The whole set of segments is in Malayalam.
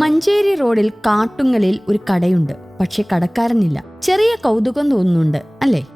മഞ്ചേരി റോഡിൽ കാട്ടുങ്ങലിൽ ഒരു കടയുണ്ട്. പക്ഷെ കടക്കാരനില്ല. ചെറിയ കൗതുകം തോന്നുന്നുണ്ട് അല്ലേ?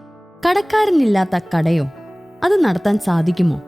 കടക്കാരനില്ലാത്ത കടയോ? അത് നടത്താൻ സാധിക്കുമോ?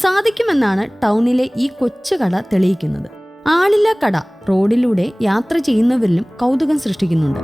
സാധിക്കുമെന്നാണ് ടൗണിലെ ഈ കൊച്ചു കട തെളിയിക്കുന്നത്. ആളില്ല കട റോഡിലൂടെ യാത്ര ചെയ്യുന്നവരിലും കൗതുകം സൃഷ്ടിക്കുന്നുണ്ട്.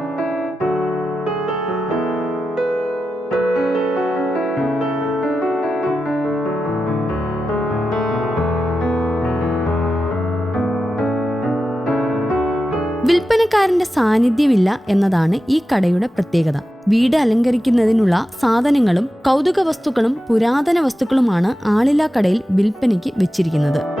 വിൽപ്പനക്കാരന്റെ സാന്നിധ്യമില്ല എന്നതാണ് ഈ കടയുടെ പ്രത്യേകത. വീട് അലങ്കരിക്കുന്നതിനുള്ള സാധനങ്ങളും കൗതുക വസ്തുക്കളും പുരാതന വസ്തുക്കളുമാണ് ആളില്ലാ കടയിൽ വിൽപ്പനയ്ക്ക് വെച്ചിരിക്കുന്നത്.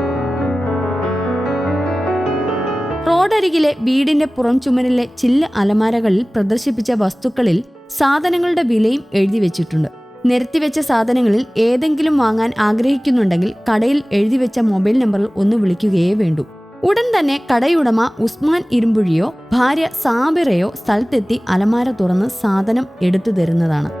റോഡരികിലെ വീടിന്റെ പുറം ചുമരിലെ ചില്ല് അലമാരകളിൽ പ്രദർശിപ്പിച്ച വസ്തുക്കളിൽ സാധനങ്ങളുടെ വിലയും എഴുതി വെച്ചിട്ടുണ്ട്. നിരത്തിവെച്ച സാധനങ്ങളിൽ ഏതെങ്കിലും വാങ്ങാൻ ആഗ്രഹിക്കുന്നുണ്ടെങ്കിൽ കടയിൽ എഴുതി വെച്ച മൊബൈൽ നമ്പറിൽ ഒന്ന് വിളിക്കുകയേ വേണ്ടൂ. ഉടൻ തന്നെ കടയുടമ ഉസ്മാൻ ഇരുമ്പുഴിയോ ഭാര്യ സാബിറയോ സ്ഥലത്തെത്തി അലമാര തുറന്ന് സാധനം എടുത്തു തരുന്നതാണ്.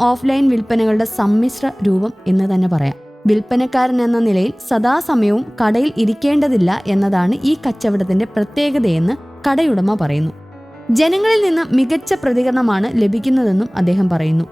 ഓഫ്ലൈൻ വിൽപ്പനകളുടെ സമ്മിശ്ര രൂപം എന്ന് തന്നെ പറയാം. വിൽപ്പനക്കാരൻ എന്ന നിലയിൽ സദാസമയവും കടയിൽ ഇരിക്കേണ്ടതില്ല എന്നതാണ് ഈ കച്ചവടത്തിന്റെ പ്രത്യേകതയെന്ന് കടയുടമ പറയുന്നു. ജനങ്ങളിൽ നിന്ന് മികച്ച പ്രതികരണമാണ് ലഭിക്കുന്നതെന്നും അദ്ദേഹം പറയുന്നു.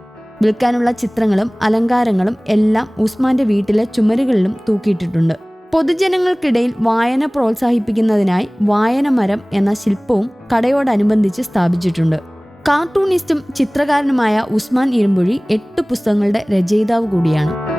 വിൽക്കാനുള്ള ചിത്രങ്ങളും അലങ്കാരങ്ങളും എല്ലാം ഉസ്മാന്റെ വീട്ടിലെ ചുമരുകളിലും തൂക്കിയിട്ടിട്ടുണ്ട്. പൊതുജനങ്ങൾക്കിടയിൽ വായന പ്രോത്സാഹിപ്പിക്കുന്നതിനായി വായന മരം എന്ന ശില്പവും കടയോടനുബന്ധിച്ച് സ്ഥാപിച്ചിട്ടുണ്ട്. കാർട്ടൂണിസ്റ്റും ചിത്രകാരനുമായ ഉസ്മാൻ ഇരുമ്പുഴി എട്ട് പുസ്തകങ്ങളുടെ രചയിതാവ് കൂടിയാണ്.